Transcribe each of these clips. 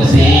você.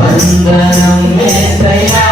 వందనం ఏసయ్యా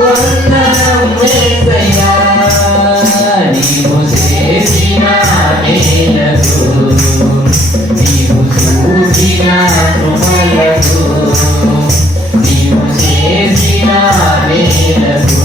వందనం ఏసయ్యా నీవు చేసిన మేలకు నీవు చూసిన కృపలకు నీవు చేసిన మేలకు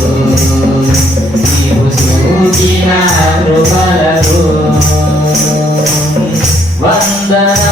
నీవు చూసిన కృపలకు వందనం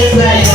Let's